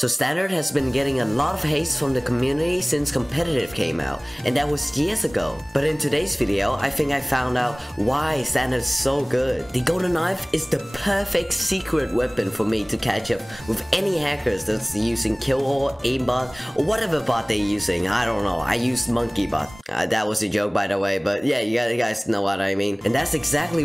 So Standard has been getting a lot of hate from the community since competitive came out, and that was years ago. But in today's video, I think I found out why Standard is so good. The Golden Knife is the perfect secret weapon for me to catch up with any hackers that's using Killhole, Aimbot, or whatever bot they're using. I don't know. I used Monkey Bot. Uh, that was a joke by the way, but yeah, you guys know what I mean. And that's exactly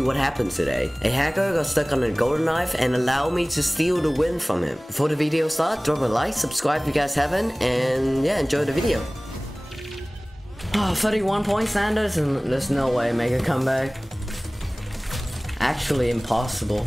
what happened today. A hacker got stuck on a Golden Knife and allowed me to steal the win from him. Before the video starts, drop a like, subscribe if you guys haven't, and yeah, enjoy the video. Oh, 31 points, Sanders, and there's no way make a comeback. Actually impossible.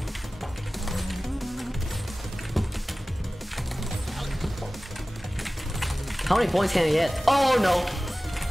How many points can I get? Oh no!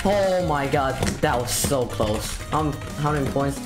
Oh my god, that was so close. Um, how many points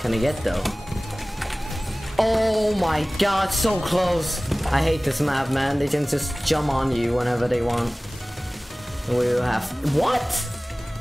can I get though? Oh my god, so close. I hate this map, man. They can just jump on you whenever they want. We have... What?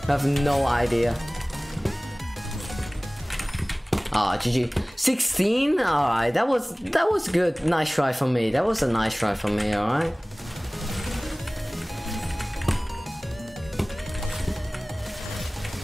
I have no idea. Ah, GG. 16? Alright, that was that was good. Nice try for me. That was a nice try for me, alright?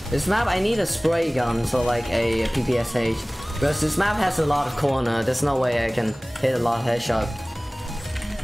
This map, I need a spray gun, so like a PPSH. Because this map has a lot of corner, there's no way I can hit a lot of headshot.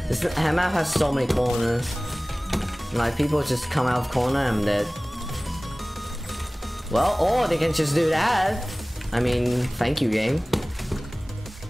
This map has so many corners. Like, people just come out of corner and I'm dead. Well, or they can just do that. I mean, thank you, game.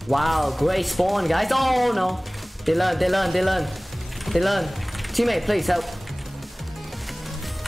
Wow, great spawn, guys. Oh, no. They learn, they learn, they learn. They learn. Teammate, please help.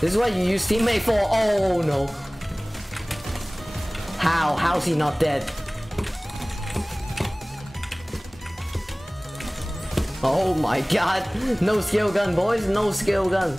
This is what you use teammate for. Oh, no. How? How's he not dead? Oh my god. No skill gun, boys. No skill gun.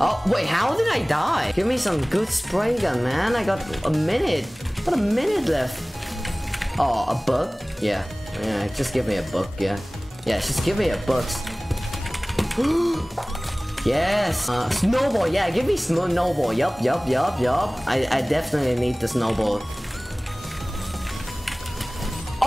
Oh, wait. How did I die? Give me some good spray gun, man. I got a minute. Got a minute left. Oh, a book? Yeah. Yeah, just give me a book, yeah. Yeah, just give me a book. yes! Uh, snowball, yeah, give me snowball. Yup, yup, yup, yup. I, I definitely need the snowball.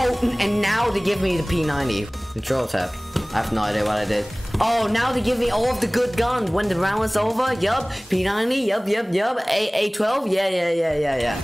Oh, and now they give me the P90. Control tab. I have no idea what I did. Oh, now they give me all of the good guns when the round is over. Yup. P90. Yup, yup, yup. A A12. Yeah, yeah, yeah, yeah, yeah.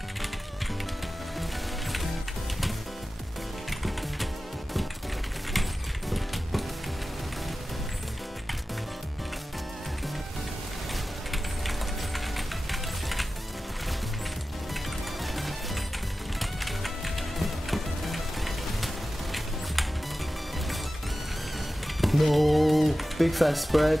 No, big fast spread.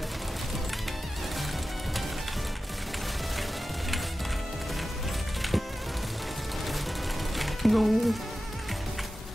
No.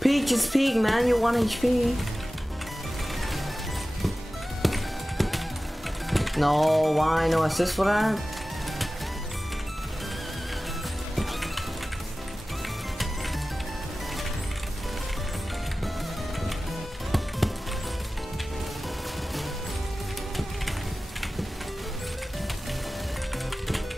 Peek, just peek, man. You're 1 HP. No, why? No assist for that?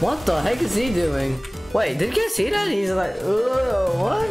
What the heck is he doing? Wait, did you guys see that? He's like, what?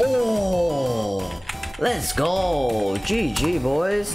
Oh, let's go. GG, boys.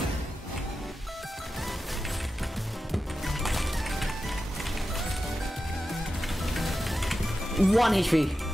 One HP.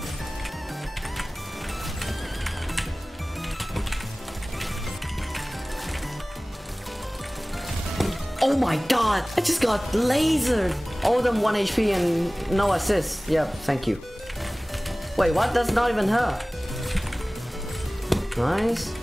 Oh my god! I just got lasered! All them 1 HP and no assist. Yep, thank you. Wait, what? That's not even her. Nice.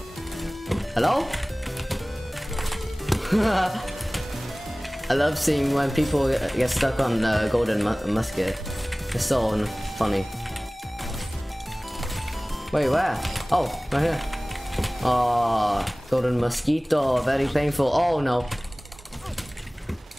Hello? I love seeing when people get stuck on uh, golden mu musket. It's so funny. Wait, where? Oh, right here. Oh, golden mosquito, very painful. Oh no.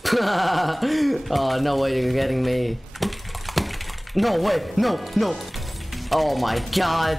oh, no way you're getting me. No way, no, no. Oh my god.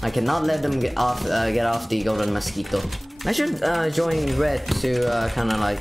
I cannot let them get off uh, get off the golden mosquito. I should uh, join red to uh, kind of like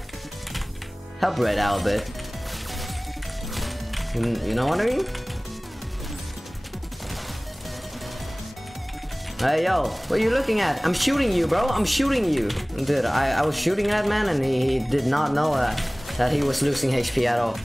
help red out a bit. You, you know what I mean? Hey yo, what are you looking at? I'm shooting you, bro. I'm shooting you. Dude, I, I was shooting that man and he, he did not know that, that he was losing HP at all.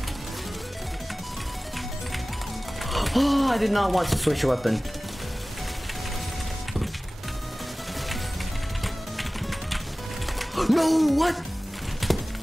Oh, I did not want to switch weapon. No, what?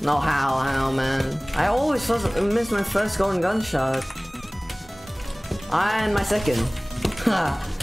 No, how, how, man? I always miss my first golden gunshot. And my second.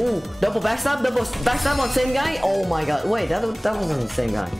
Ooh, double backstab, double backstab on same guy? Oh my god, wait, that, that wasn't the same guy.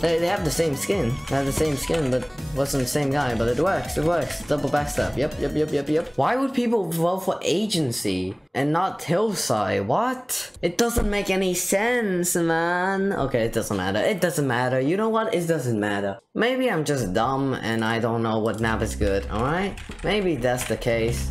They, they have the same skin. They have the same skin, but wasn't the same guy. But it works. It works. Double backstab. Yep, yep, yep, yep, yep. Why would people vote for agency and not Hillside? What? It doesn't make any sense, man. Okay, it doesn't matter. It doesn't matter. You know what? It doesn't matter. Maybe I'm just dumb and I don't know what nap is good. All right? Maybe that's the case.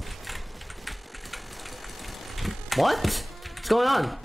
What? What's going on?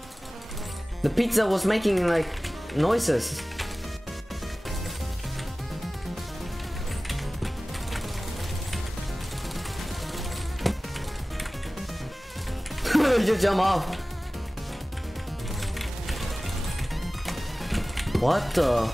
The pizza was making like noises. just jump off. What the?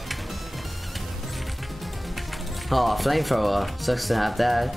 Oh, flamethrower. Sucks to have that.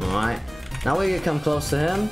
Alright. Now we can come close to him.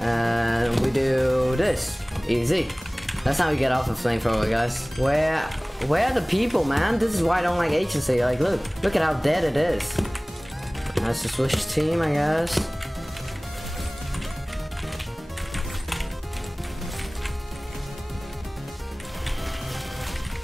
And we do this. Easy. That's how we get off a flamethrower, guys. Where where are the people, man? This is why I don't like agency. Like, look. Look at how dead it is. Let's just switch team, I guess.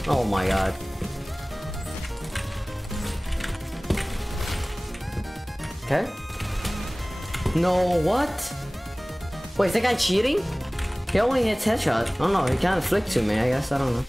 Oh my god. Okay. No, what? Wait, is that guy cheating? He only hits headshot. Oh no, he kind of flicked to me, I guess. I don't know.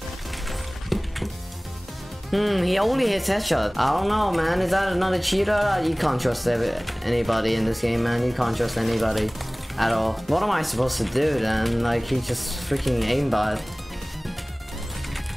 Hmm, he only hits headshot. I don't know, man. Is that another cheater? You can't trust anybody in this game, man. You can't trust anybody at all. What am I supposed to do then? Like, he just freaking aimbot.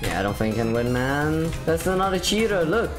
Yeah, I don't think I can win, man. That's another cheater, look.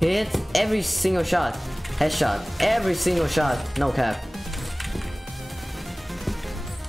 He hits every single shot. Headshot. Every single shot. No cap.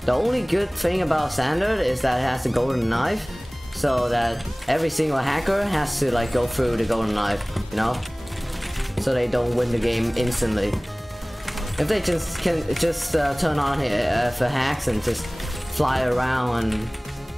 The only good thing about Standard is that it has a golden knife. So that every single hacker has to like go through the golden knife, you know? So they don't win the game instantly. If they just can just uh, turn on uh, for hacks and just fly around and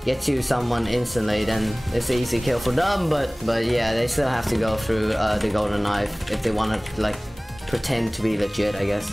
get you someone instantly, then it's an easy kill for them. But but yeah, they still have to go through uh, the golden knife if they want to like pretend to be legit, I guess.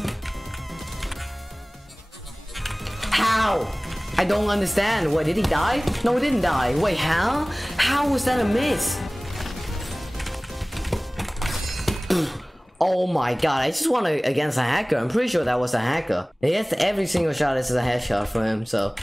How? I don't understand. Wait, did he die? No, he didn't die. Wait, how? How was that a miss? oh my god, I just won against a hacker. I'm pretty sure that was a hacker. Yes, every single shot is a headshot for him, so...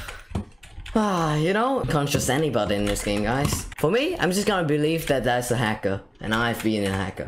Ah, you know, can't trust anybody in this game, guys. For me, I'm just gonna believe that that's a hacker, and I've been a hacker.